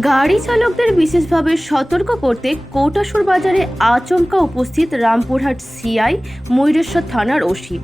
গাড়ি চালকদের বিশেষভাবে সতর্ক করতে কোটাসুর বাজারে আচমকা উপস্থিত রামপুরহাট সিআই, ময়ূরেশ্বর থানার ওসি।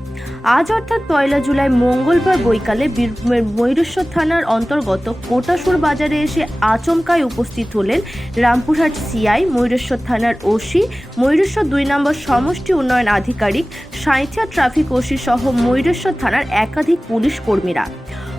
আজ অর্থাৎ পয়লা জুলাই মঙ্গলবার বৈকালে বীরভূমের ময়ূরেশ্বর থানার অন্তর্গত কোটাসুর বাজারে এসে আচমকায় উপস্থিত হলেন রামপুরহাট সিআই, ময়ূরেশ্বর থানার ওসি, ময়ূরেশ্বর দুই নম্বর সমষ্টি উন্নয়ন আধিকারিক, সাঁইথিয়া ট্রাফিক ওসি সহ ময়ূরেশ্বর থানার একাধিক পুলিশ কর্মীরা।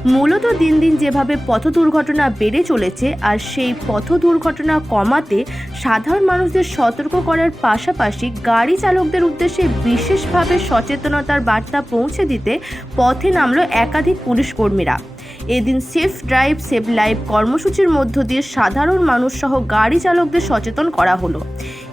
মূলত দিন দিন যেভাবে পথ দুর্ঘটনা বেড়ে চলেছে আর সেই পথ দুর্ঘটনা কমাতে সাধারণ মানুষদের সতর্ক করার পাশাপাশি গাড়ি চালকদের উদ্দেশ্যে বিশেষভাবে সচেতনতার বার্তা পৌঁছে দিতে পথে নামলো একাধিক পুলিশ কর্মীরা। এদিন সেফ ড্রাইভ, সেভ লাইভ কর্মসূচির মধ্য দিয়ে সাধারণ মানুষ সহ গাড়ি চালকদের সচেতন করা হলো।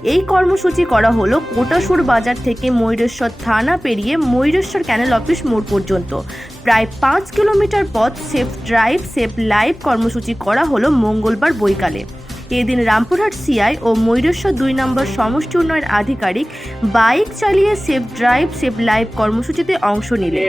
এই কর্মসূচি করা হলো কোটাসুর বাজার থেকে ময়ূরেশ্বর থানা পেরিয়ে ময়ূরেশ্বর ক্যানেল অফিস মোড় পর্যন্ত। প্রায় পাঁচ কিলোমিটার পথ সেফ ড্রাইভ, সেফ লাইভ কর্মসূচি করা হলো মঙ্গলবার বৈকালে। এদিন রামপুরহাট সিআই ও ময়ূরেশ্বর দুই নম্বর সমষ্টি উন্নয়ন আধিকারিক বাইক চালিয়ে সেফ ড্রাইভ, সেফ লাইভ কর্মসূচিতে অংশ নিলেন।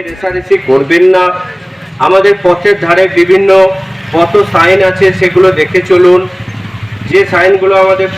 করবেন না। আমাদের পথের ধারে বিভিন্ন কত সাইন আছে সেগুলো দেখে চলুন। যে সাইনগুলো আমাদের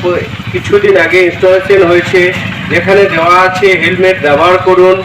কিছুদিন আগে ইনস্টলেশন হয়েছে, যেখানে দেওয়া আছে হেলমেট ব্যবহার করুন।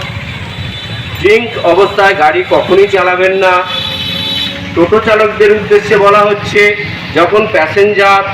ড্রিঙ্ক অবস্থায় গাড়ি কখনই চালাবেন না। টোটো চালকদের উদ্দেশ্যে বলা হচ্ছে, যখন প্যাসেঞ্জার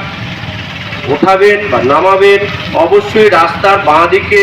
ওঠাবেন বা নামাবেন, অবশ্যই রাস্তার বাঁ দিকে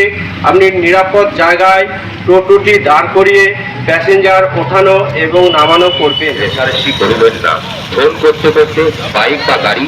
আপনি নিরাপদ জায়গায় টোটোটি দাঁড় করিয়ে প্যাসেঞ্জার ওঠানো এবং নামানো করবেন। রেসারেসি করবেন না। ফোন করতে করতে বাইক বা গাড়ি